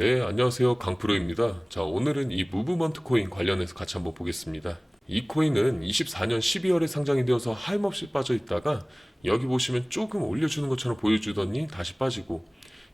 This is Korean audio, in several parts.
네, 안녕하세요. 강프로입니다. 자, 오늘은 이 무브먼트 코인 관련해서 같이 한번 보겠습니다. 이 코인은 24년 12월에 상장이 되어서 하염없이 빠져 있다가 여기 보시면 조금 올려주는 것처럼 보여주더니 다시 빠지고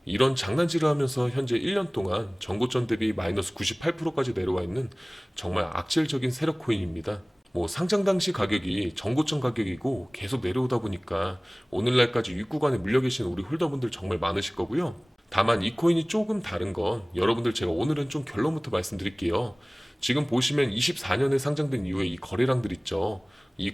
이런 장난질을 하면서 현재 1년 동안 전고점 대비 마이너스 98%까지 내려와 있는 정말 악질적인 세력 코인입니다. 뭐 상장 당시 가격이 전고점 가격이고 계속 내려오다 보니까 오늘날까지 윗구간에 물려 계신 우리 홀더분들 정말 많으실 거고요. 다만 이 코인이 조금 다른 건 여러분들 제가 오늘은 좀 결론부터 말씀드릴게요. 지금 보시면 24년에 상장된 이후에 이 거래량들 있죠. 이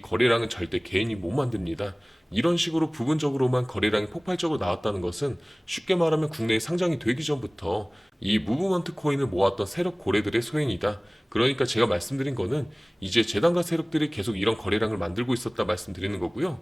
거래량은 절대 개인이 못 만듭니다. 이런 식으로 부분적으로만 거래량이 폭발적으로 나왔다는 것은 쉽게 말하면 국내에 상장이 되기 전부터 이 무브먼트 코인을 모았던 세력 고래들의 소행이다. 그러니까 제가 말씀드린 거는 이제 재단과 세력들이 계속 이런 거래량을 만들고 있었다 말씀드리는 거고요.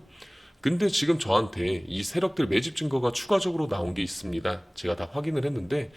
근데 지금 저한테 이 세력들 매집 증거가 추가적으로 나온 게 있습니다. 제가 다 확인을 했는데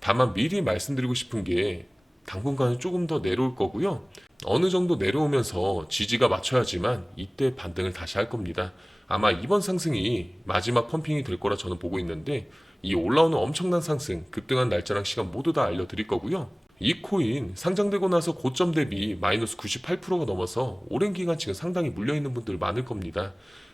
다만 미리 말씀드리고 싶은 게 당분간은 조금 더 내려올 거고요. 어느 정도 내려오면서 지지가 맞춰야지만 이때 반등을 다시 할 겁니다. 아마 이번 상승이 마지막 펌핑이 될 거라 저는 보고 있는데 이 올라오는 엄청난 상승, 급등한 날짜랑 시간 모두 다 알려드릴 거고요. 이 코인 상장되고 나서 고점 대비 마이너스 98%가 넘어서 오랜 기간 지금 상당히 물려있는 분들 많을 겁니다.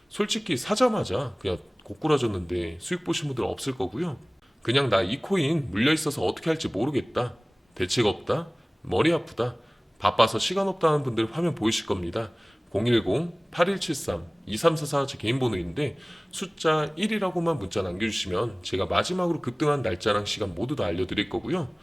솔직히 사자마자 그냥 고꾸라졌는데 수익 보신 분들 없을 거고요. 그냥 나 이 코인 물려 있어서 어떻게 할지 모르겠다. 대책 없다. 머리 아프다. 바빠서 시간 없다는 분들 화면 보이실 겁니다. 010-8173-2344 제 개인 번호인데 숫자 1이라고만 문자 남겨주시면 제가 마지막으로 급등한 날짜랑 시간 모두 다 알려드릴 거고요.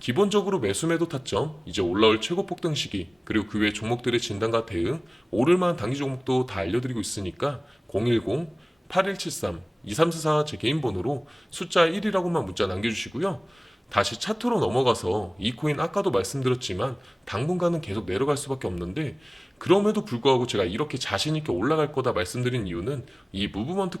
기본적으로 매수 매도 타점, 이제 올라올 최고 폭등 시기, 그리고 그 외 종목들의 진단과 대응, 오를만한 단기 종목도 다 알려드리고 있으니까 010-8173-2344 제 개인 번호로 숫자 1이라고만 문자 남겨주시고요. 다시 차트로 넘어가서 이 코인 아까도 말씀드렸지만 당분간은 계속 내려갈 수밖에 없는데 그럼에도 불구하고 제가 이렇게 자신 있게 올라갈 거다 말씀드린 이유는 이 무브먼트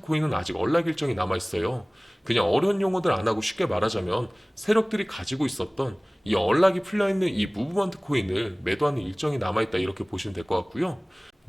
코인은 아직 언락 일정이 남아 있어요. 그냥 어려운 용어들 안 하고 쉽게 말하자면 세력들이 가지고 있었던 이 언락이 풀려 있는 이 무브먼트 코인을 매도하는 일정이 남아 있다 이렇게 보시면 될 것 같고요.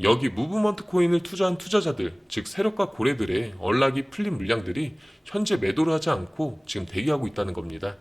여기 무브먼트 코인을 투자한 투자자들, 즉 세력과 고래들의 언락이 풀린 물량들이 현재 매도를 하지 않고 지금 대기하고 있다는 겁니다.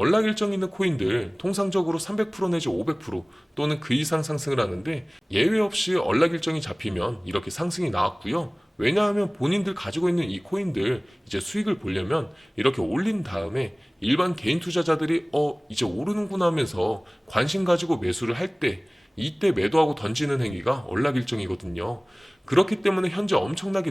언락 일정 있는 코인들 통상적으로 300% 내지 500% 또는 그 이상 상승을 하는데 예외 없이 언락 일정이 잡히면 이렇게 상승이 나왔고요. 왜냐하면 본인들 가지고 있는 이 코인들 이제 수익을 보려면 이렇게 올린 다음에 일반 개인 투자자들이 어 이제 오르는구나 하면서 관심 가지고 매수를 할 때 이때 매도하고 던지는 행위가 언락 일정이거든요. 그렇기 때문에 현재 엄청나게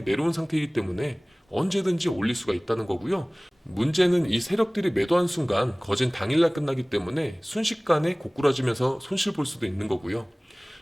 내려온 상태이기 때문에 언제든지 올릴 수가 있다는 거고요. 문제는 이 세력들이 매도한 순간 거진 당일날 끝나기 때문에 순식간에 고꾸라지면서 손실 볼 수도 있는 거고요.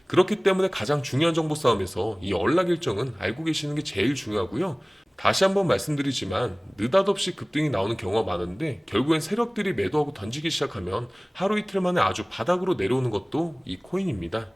그렇기 때문에 가장 중요한 정보 싸움에서 이 언락 일정은 알고 계시는 게 제일 중요하고요. 다시 한번 말씀드리지만 느닷없이 급등이 나오는 경우가 많은데 결국엔 세력들이 매도하고 던지기 시작하면 하루 이틀 만에 아주 바닥으로 내려오는 것도 이 코인입니다.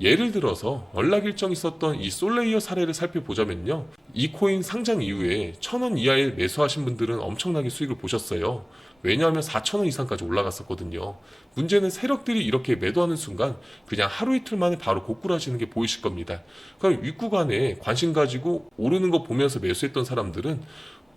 예를 들어서 언락 일정이 있었던 이 솔레이어 사례를 살펴보자면요. 이 코인 상장 이후에 천원 이하에 매수하신 분들은 엄청나게 수익을 보셨어요. 왜냐하면 4천원 이상까지 올라갔었거든요. 문제는 세력들이 이렇게 매도하는 순간 그냥 하루 이틀 만에 바로 고꾸라지는 게 보이실 겁니다. 그러니까 윗구간에 관심 가지고 오르는 거 보면서 매수했던 사람들은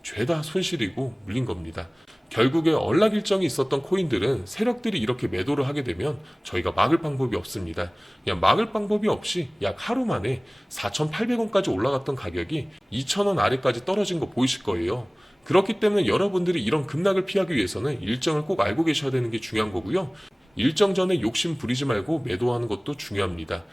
죄다 손실이고 물린 겁니다. 결국에 언락 일정이 있었던 코인들은 세력들이 이렇게 매도를 하게 되면 저희가 막을 방법이 없습니다. 그냥 막을 방법이 없이 약 하루 만에 4,800원까지 올라갔던 가격이 2,000원 아래까지 떨어진 거 보이실 거예요. 그렇기 때문에 여러분들이 이런 급락을 피하기 위해서는 일정을 꼭 알고 계셔야 되는 게 중요한 거고요. 일정 전에 욕심 부리지 말고 매도하는 것도 중요합니다.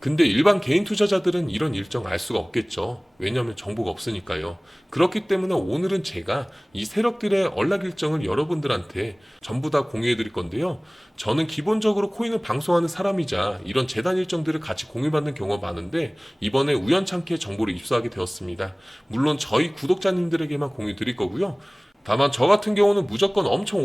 근데 일반 개인 투자자들은 이런 일정 알 수가 없겠죠. 왜냐하면 정보가 없으니까요. 그렇기 때문에 오늘은 제가 이 세력들의 언락 일정을 여러분들한테 전부 다 공유해 드릴 건데요. 저는 기본적으로 코인을 방송하는 사람이자 이런 재단 일정들을 같이 공유받는 경우가 많은데 이번에 우연찮게 정보를 입수하게 되었습니다. 물론 저희 구독자님들에게만 공유 드릴 거고요. 다만 저 같은 경우는 무조건 엄청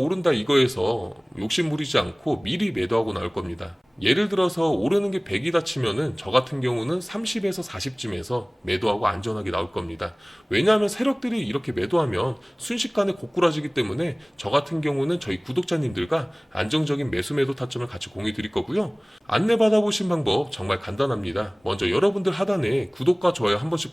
오른다 이거에서 욕심 부리지 않고 미리 매도하고 나올 겁니다. 예를 들어서 오르는 게 100이다 치면은 저 같은 경우는 30에서 40쯤에서 매도하고 안전하게 나올 겁니다. 왜냐하면 세력들이 이렇게 매도하면 순식간에 고꾸라지기 때문에 저 같은 경우는 저희 구독자님들과 안정적인 매수 매도 타점을 같이 공유 드릴 거고요. 안내 받아보신 방법 정말 간단합니다. 먼저 여러분들 하단에 구독과 좋아요 한 번씩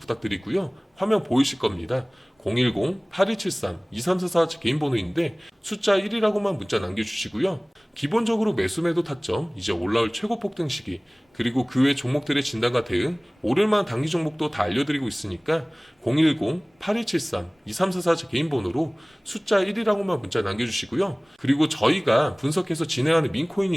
부탁드리고요. 화면 보이실 겁니다. 010-8273-2344 개인 번호인데 숫자 1이라고만 문자 남겨주시고요. 기본적으로 매수매도 타점, 이제 올라올 최고 폭등 시기, 그리고 그 외 종목들의 진단과 대응, 오를만한 단기 종목도 다 알려드리고 있으니까 010-8273-2344 개인 번호로 숫자 1이라고만 문자 남겨주시고요. 그리고 저희가 분석해서 진행하는 민코인이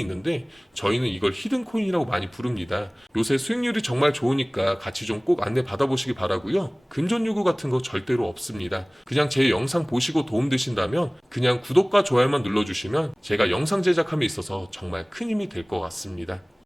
있는데 저희는 이걸 히든코인이라고 많이 부릅니다. 요새 수익률이 정말 좋으니까 같이 좀 꼭 안내 받아보시기 바라고요. 금전 요구 같은 거 절대로 없습니다. 그냥 제 영상 보시고 도움되신다면 그냥 구독과 좋아요만 눌러주시면 제가 영상 제작함에 있어서 정말 큰 힘이 될 것 같습니다.